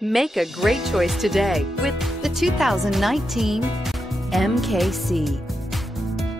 Make a great choice today with the 2019 MKC.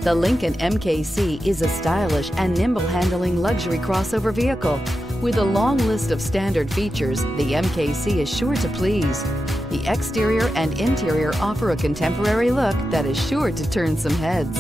The Lincoln MKC is a stylish and nimble handling luxury crossover vehicle. With a long list of standard features, the MKC is sure to please. The exterior and interior offer a contemporary look that is sure to turn some heads.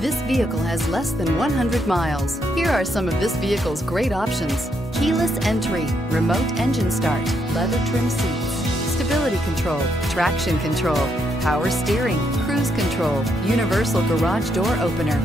This vehicle has less than 100 miles. Here are some of this vehicle's great options. Keyless entry, remote engine start, leather trim seats, stability control, traction control, power steering, cruise control, universal garage door opener,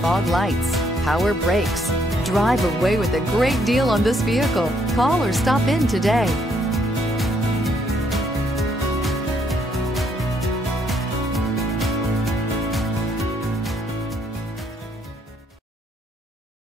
fog lights, power brakes. Drive away with a great deal on this vehicle. Call or stop in today.